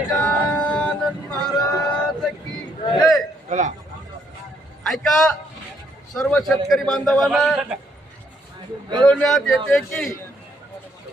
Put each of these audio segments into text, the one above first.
गजानन महाराज की ऐका सर्व शेतकरी बांधवांना कळवण्यात येते की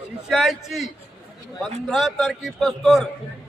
शिष्याची पंधरा तारखेपासून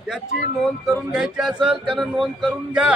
याची नोंद करून घ्यायची असेल त्यानं नोंद करून घ्या.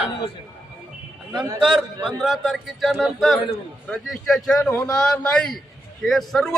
नंतर पंधरा तारखेच्या नंतर रजिस्ट्रेशन होणार नाही. हे सर्व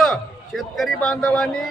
शेतकरी बांधवांनी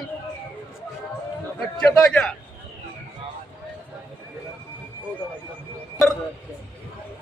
दक्षता घ्या.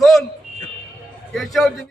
दोन केशवजी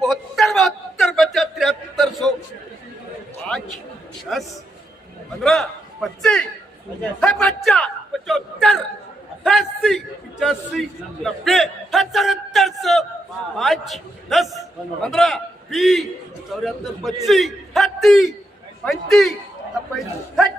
बहत्तर बहत्तर, पचास त्र्याहत्तर सौ। पाँच, दस, पंद्रह, पच्चीस। है बच्चा पचहत्तर, अस्सी, पचासी, नब्बे, है चौहत्तर सौ। पाँच, दस, पंद्रह, बीस, चौहत्तर, पच्चीस। तीस पैंतीस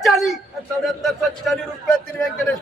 चालीस है चौहत्तर सौ चालीस रुपये तीन व्यंकटेश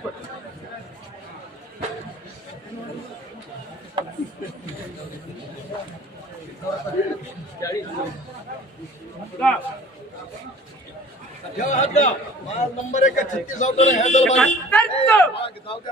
नंबर एक छत्तीस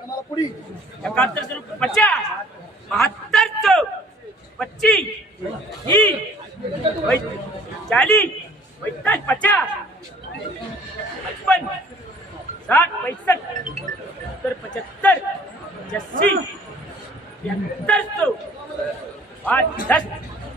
मला पुढी. एकाहत्तर पचास बहत्तर सौ पच्चीस चालीस पैंतालीस, पचास, पचपन, साठ, पैंसठ, सत्तर, पचहत्तर, पचासी बहत्तर सौ, पाँच, दस,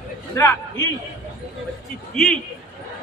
पंद्रह, बीस, पच्चीस, तीस,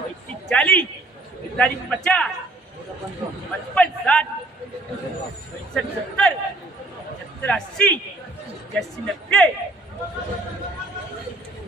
पैंतीस, चालीस, पैंतालीस, पचास, पचपन, साठ, पैंसठ, सत्तर, पचहत्तर, अस्सी पचासी नब्बे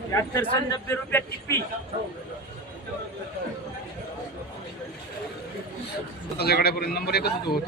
बहत्तर सौ नब्बे रुपये टिप्पी। नंबर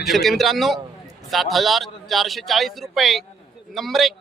शेतकरी मित्रांनो सात हजार चारशे चाळीस रुपये. नंबर एक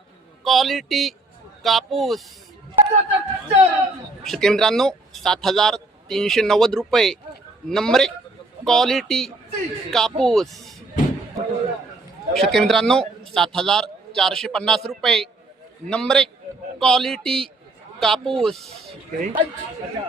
क्वालिटी कापूस. शेतकरी मित्रांनो सात हजार तीनशे नव्वद रुपये. नंबर एक क्वालिटी कापूस. शेतकरी मित्रांनो सात हजार चारशे पन्नास रुपये. नंबर एक क्वालिटी कापूस.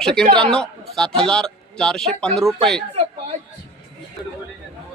शेतकरी मित्रांनो सात हजार चारशे पंधरा रुपये.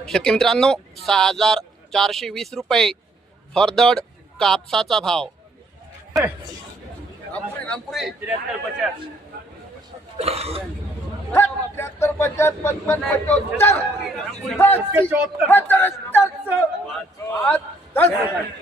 शेतकरी मित्रांनो सहा हजार चारशे वीस रुपये. फरदड कापसाचा भाव.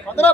पंधरा.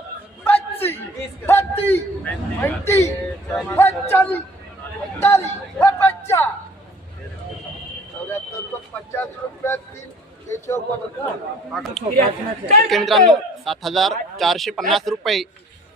मित्रांनो, सात हज़ार चारशे पन्नास रुपये.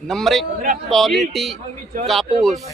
नंबर एक क्वालिटी कापूस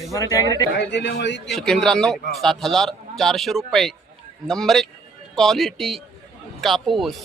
मित्रांनो, सात हज़ार चारशे रुपये. नंबर एक क्वालिटी कापूस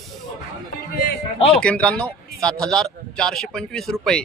मित्रांनो, सात हज़ार चारशे पंचवीस रुपये.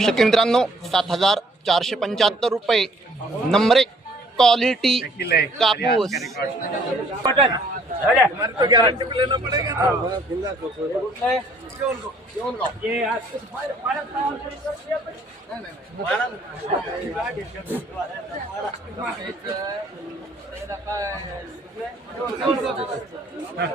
शेतकरी मित्रांनो सात हज़ार चारशे पंच्याहत्तर रुपये नंबर एक क्वालिटी कापूस.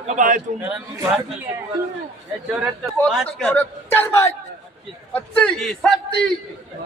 कब आए तुम? चौहत्तर पच्चीस छत्तीस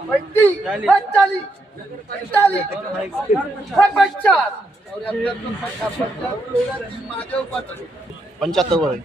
पैंतीस पैंतालीस पैंतालीस पचास पंच्याहत्तर वय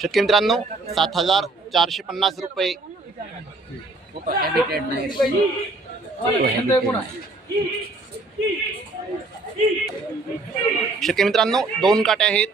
शेतकरी मित्रांनो सात हजार चारशे पन्नास रुपये. शेतकरी मित्रांनो दोन काटे आहेत.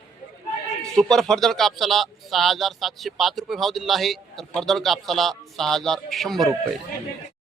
सुपर फर्दळ कापसाला सहा हजार सातशे पाच रुपये भाव दिला आहे. तर फर्दळ कापसाला सहा हजार शंभर रुपये.